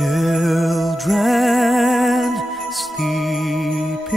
Children sleeping,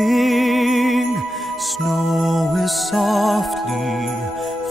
snow is softly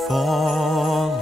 falling.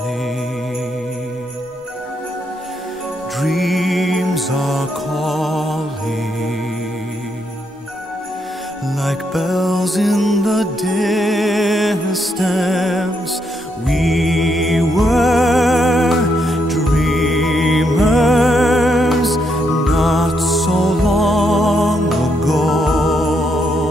Dreams are calling like bells in the distance.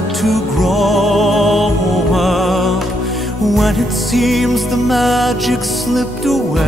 Had to grow up when it seems the magic slipped away.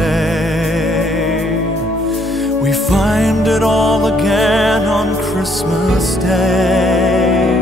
We find it all again on Christmas Day.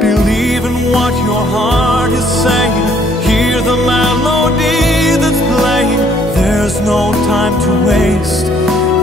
Believe in what your heart is saying. Hear the melody that's playing. There's no time to waste.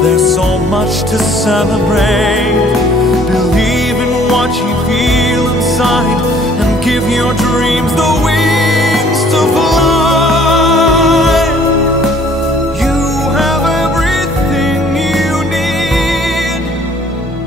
There's so much to celebrate. Believe in what you give your dreams the wings to fly. You have everything you need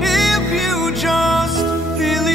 if you just believe.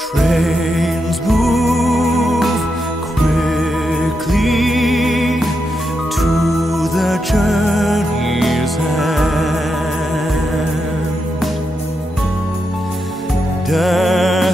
Trains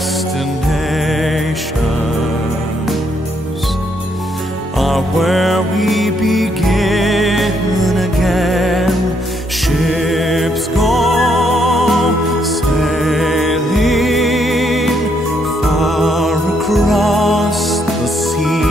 Destinations are where we begin again. Ships go sailing far across the sea,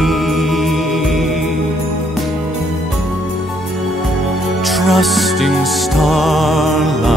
trusting starlight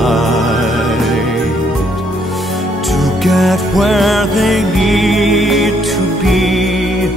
to be.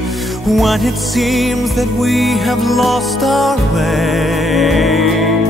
When it seems that we have lost our way,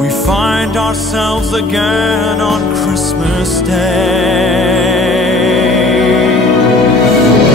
we find ourselves again on Christmas Day.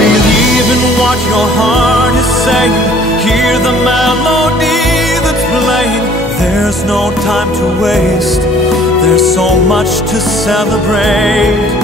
Believe in what your heart is saying. Hear the melody that's playing. There's no time to waste. There's so much to celebrate.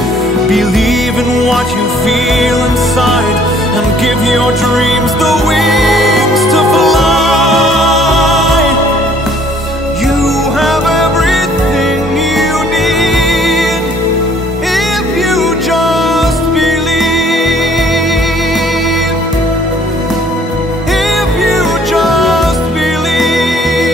Believe in what you feel inside and give your dreams the